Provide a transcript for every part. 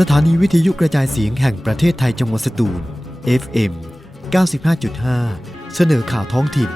สถานีวิทยุกระจายเสียงแห่งประเทศไทยจังหวัดสตูล FM 95.5 เสนอข่าวท้องถิ่น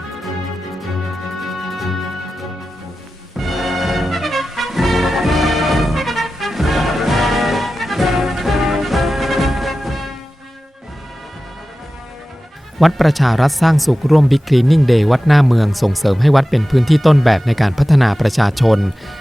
วัดประชารัฐสร้างสุขร่วมบิ๊กคลีนนิ่งเดย์วัดหน้าเมืองส่งเสริมให้วัดเป็นพื้นที่ต้นแบบในการพัฒนาประชาชน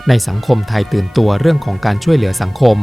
ในสังคมไทยตื่นตัวเรื่องของการช่วยเหลือสังคม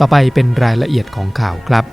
ต่อไปเป็นรายละเอียดของข่าวครับ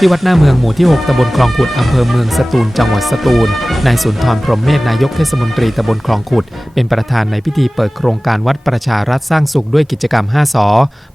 ที่วัดหน้าเมืองหมู่ที่ 6ตำบลคลองขุดอำเภอเมืองสตูล จังหวัดสตูล นายสุนทรพรหมเมธนายกเทศมนตรีตำบลคลองขุด เป็นประธานในพิธีเปิดโครงการวัดประชารัฐสร้างสุขด้วยกิจกรรม 5 สอ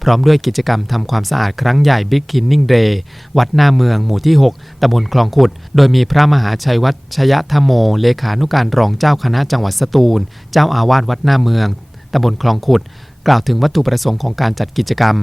พร้อมด้วยกิจกรรมทำความสะอาดครั้งใหญ่บิ๊กคินนิ่งเดย์วัดหน้าเมืองหมู่ที่ 6ตำบลคลองขุด โดยมีพระมหาชัยวัดชยธโม เลขานุการรองเจ้าคณะจังหวัดสตูล เจ้าอาวาสวัดหน้าเมืองตำบลคลองขุด กล่าวถึงวัตถุประสงค์ของการจัดกิจกรรม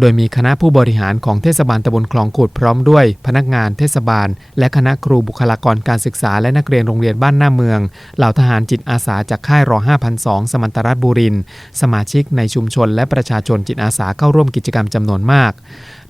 โดยมีคณะผู้บริหารของเทศบาลตำบลคลองขุดพร้อมด้วย พนักงานเทศบาล และคณะครูบุคลากรการศึกษาและนักเรียนโรงเรียนบ้านหน้าเมือง เหล่าทหารจิตอาสาจากค่ายรอ5002 สมันตรัฐบุรินสมาชิกในชุมชนและประชาชนจิตอาสาเข้าร่วมกิจกรรมจำนวนมาก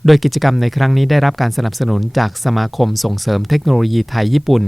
โดยกิจกรรมในครั้งนี้ได้รับการสนับสนุนจากสมาคมส่งเสริมเทคโนโลยีไทยญี่ปุ่น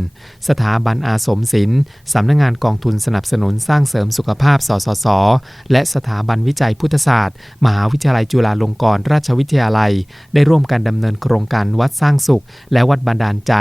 สถาบันอาสมศิลป์สำนักงงานกองทุนสนับสนุนสร้างเสริมสุขภาพ สสส และสถาบันวิจัยพุทธศาสตร์ มหาวิทยาลัยจุฬาลงกรณราชวิทยาลัย ได้ร่วมกันดำเนินโครงการวัดสร้างสุข และวัดบันดาลใจ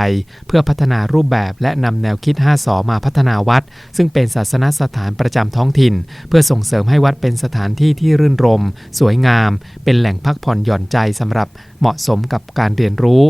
เพื่อพัฒนารูปแบบและนำแนวคิด 5สอมาพัฒนาวัด ซึ่งเป็นศาสนสถานประจำท้องถิ่น เพื่อส่งเสริมให้วัดเป็นสถานที่ที่รื่นรม สวยงาม เป็นแหล่งพักผ่อนหย่อนใจสำหรับเหมาะสมกับการเรียนรู้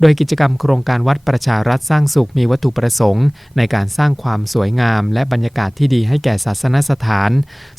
โดยกิจกรรมโครงการวัดประชารัฐสร้างสุขมีวัตถุประสงค์ ในการสร้างความสวยงาม และบรรยากาศที่ดีให้แก่ศาสนสถาน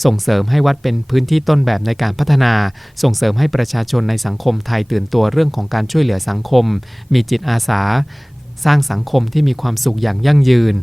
ส่งเสริมให้วัดเป็นพื้นที่ต้นแบบในการพัฒนา ส่งเสริมให้ประชาชนในสังคมไทยตื่นตัวเรื่องของการช่วยเหลือสังคม มีจิตอาสาสร้างสังคมที่มีความสุขอย่างยั่งยืน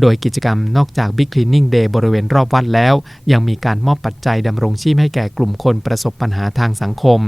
โดยกิจกรรมนอกจาก Big Cleaning Day บริเวณรอบวัดแล้ว ยังมีการมอบปัจจัยดำรงชีพให้แก่กลุ่มคนประสบปัญหาทางสังคม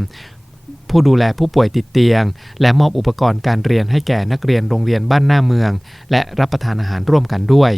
ผู้ดูแลผู้ป่วยติดเตียง และมอบอุปกรณ์การเรียนให้แก่นักเรียนโรงเรียนบ้านหน้าเมือง และรับประทานอาหารร่วมกันด้วย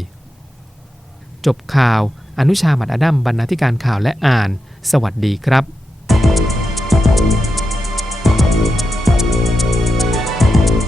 จบข่าว อนุชาหมัดอดัมบรรณาธิการข่าวและอ่าน สวัสดีครับ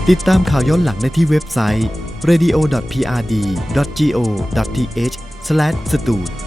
ติดตามข่าวย้อนหลังได้ที่เว็บไซต์ radio.prd.go.th/stud